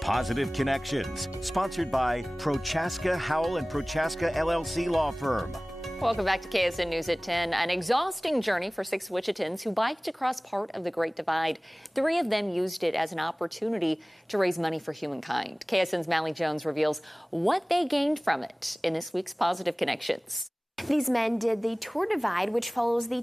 Positive Connections, sponsored by Prochaska Howell and Prochaska LLC Law Firm. Welcome back to KSN News at 10. An exhausting journey for six Wichitans who biked across part of the Great Divide. Three of them used it as an opportunity to raise money for humankind. KSN's Malley Jones reveals what they gained from it in this week's Positive Connections. These men did the Tour Divide, which follows the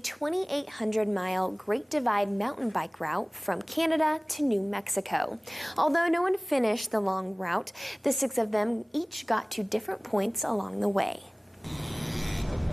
2,800 mile Great Divide mountain bike route from Canada to New Mexico. Although no one finished the long route, the six of them each got to different points along the way.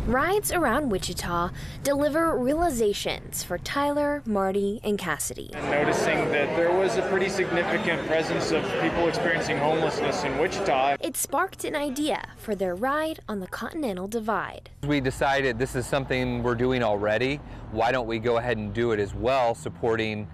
Rides around Wichita deliver realizations for Tyler, Marty, and Cassidy. Noticing that there was a pretty significant presence of people experiencing homelessness in Wichita. It sparked an idea for their ride on the Continental Divide. We decided this is something we're doing already. Why don't we go ahead and do it as well, supporting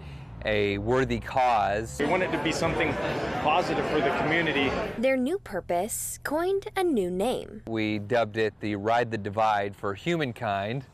a worthy cause. We want it to be something positive for the community. Their new purpose coined a new name. We dubbed it the Ride the Divide for Humankind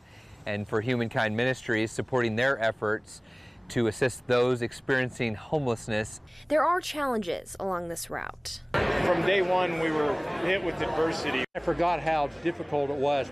and for Humankind Ministries, supporting their efforts to assist those experiencing homelessness. There are challenges along this route. From day one, we were hit with adversity. I forgot how difficult it was.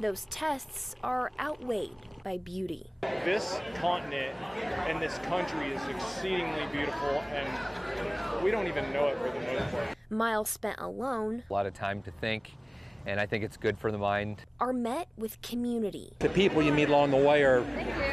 Those tests are outweighed by beauty. This continent and this country is exceedingly beautiful, and we don't even know it for the most part. Miles spent alone. A lot of time to think, and I think it's good for the mind. Are met with community. The people you meet along the way are,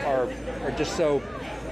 are, are just so,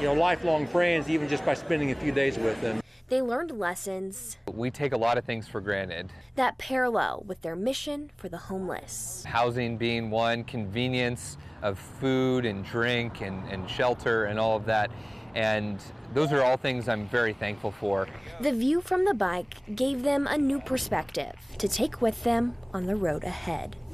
you know, lifelong friends, even just by spending a few days with them. They learned lessons. We take a lot of things for granted. That parallel with their mission for the homeless. Housing being one, convenience of food and drink and, and shelter and all of that. And those are all things I'm very thankful for. The view from the bike gave them a new perspective to take with them on the road ahead.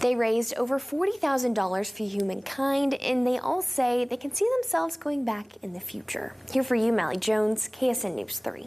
They raised over $40,000 for humankind, and they all say they can see themselves going back in the future. Here for you, Malley Jones, KSN News 3.